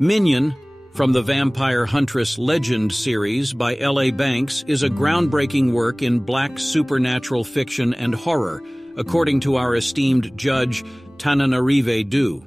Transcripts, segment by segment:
Minion, from the Vampire Huntress Legend series by L.A. Banks, is a groundbreaking work in black supernatural fiction and horror, according to our esteemed judge, Tananarive Due.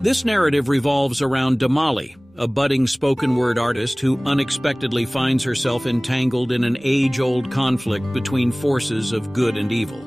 This narrative revolves around Damali, a budding spoken word artist who unexpectedly finds herself entangled in an age-old conflict between forces of good and evil.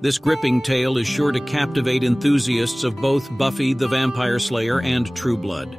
This gripping tale is sure to captivate enthusiasts of both Buffy the Vampire Slayer and True Blood.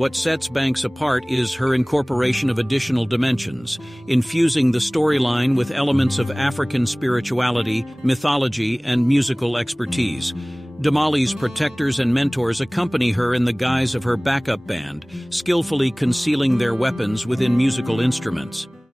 What sets Banks apart is her incorporation of additional dimensions, infusing the storyline with elements of African spirituality, mythology, and musical expertise. Damali's protectors and mentors accompany her in the guise of her backup band, skillfully concealing their weapons within musical instruments.